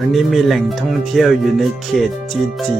ตรงนี้มีแหล่งท่องเที่ยวอยู่ในเขตจีจี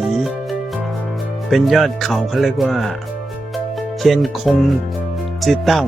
เป็นยอดเขาเขาเรียกว่า เทียนคงจีเต้า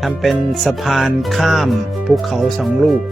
ทำเป็นสะพานข้ามภูเขาสองลูก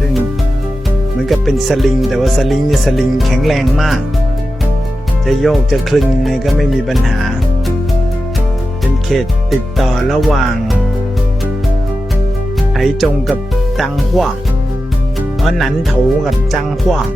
ซึ่งเหมือนกับเป็นสลิง แต่ว่าสลิงนี่สลิงแข็งแรงมาก จะโยกจะคลึงยังไงก็ไม่มีปัญหา เป็นเขตติดต่อระหว่างไหจงกับจังหวาง เพราะนันโถกับจังหวาง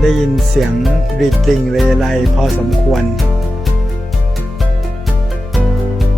ได้ยินเสียงรีดลิงเรไรพอสมควร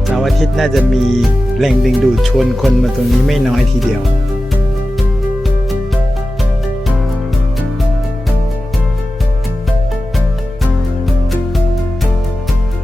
เสาร์อาทิตย์น่าจะมีแหล่งดึงดูดชวนคนมาตรงนี้ไม่น้อยทีเดียว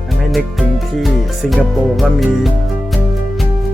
ทำให้นึกถึงที่สิงคโปร์ก็มี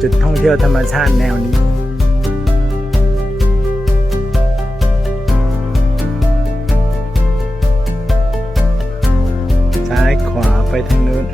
จุดท่องเที่ยวธรรมชาติแนวนี้ายขวาไปทางนู้น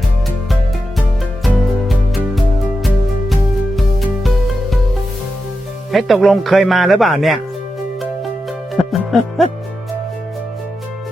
ให้ตกลงเคยมาหรือเปล่าเนี่ย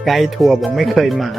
ไกด์ทัวร์บอกไม่เคยมา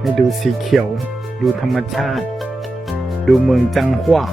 ให้ดูสีเขียว ดูธรรมชาติ ดูเมืองจังหวะ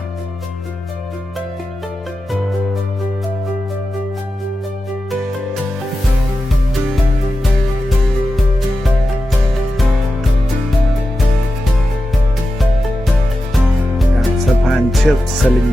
สะพานเชือกสลิง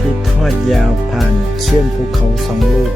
ที่ทอดยาวผ่านเชื่อมภูเขาสองลูก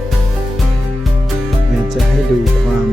อยากจะให้ดูความ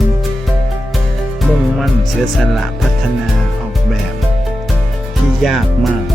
มุ่งมั่นเสียสละพัฒนา ที่ยากมาก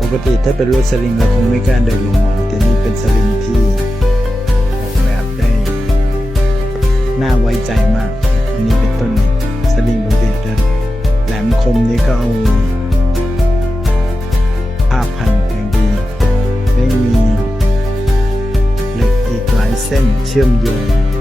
ปกติถ้าเป็นรถสลิงเราคงไม่กล้าเดินลงมา แต่นี่เป็นสลิงที่ออกแบบได้น่าไว้ใจมาก อันนี้เป็นต้นสลิงปกติจะแหลมคมนี่ก็เอาผ้าพันอย่างดีได้มีเหล็กอีกหลายเส้นเชื่อมโยง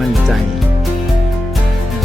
มั่นใจ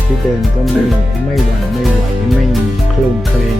ที่เดินก็ไม่ไม่หวั่นไม่ไหวไม่โคลงเคลง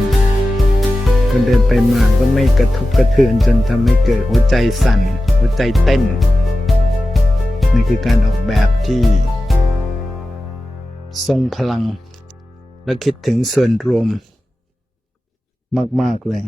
คนเดินไปมาก็ไม่กระทบกระเทือนจนทำให้เกิดหัวใจสั่น หัวใจเต้นนี่คือการออกแบบที่ ทรงพลัง และคิดถึงส่วนรวม มาก ๆ เลย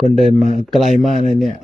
คนเดินมาไกลมากเลยเนี่ย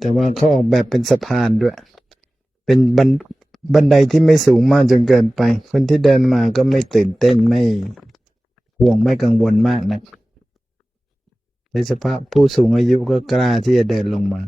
แต่ว่าเขาออกแบบเป็นสะพานด้วย เป็นบันบันไดที่ไม่สูงมากจนเกินไป คนที่เดินมาก็ไม่ตื่นเต้นไม่ห่วงไม่กังวลมากนะักโดยเฉพาะผู้สูงอายุก็กล้าที่จะเดินลงมา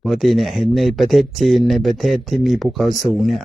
ปกติเนี่ยเห็นในประเทศจีนในประเทศที่มีภูเขาสูงเนี่ย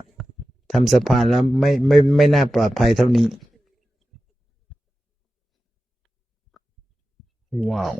ทำสะพานแล้วไม่ไม่ไม่น่าปลอดภัยเท่านี้ ว้าว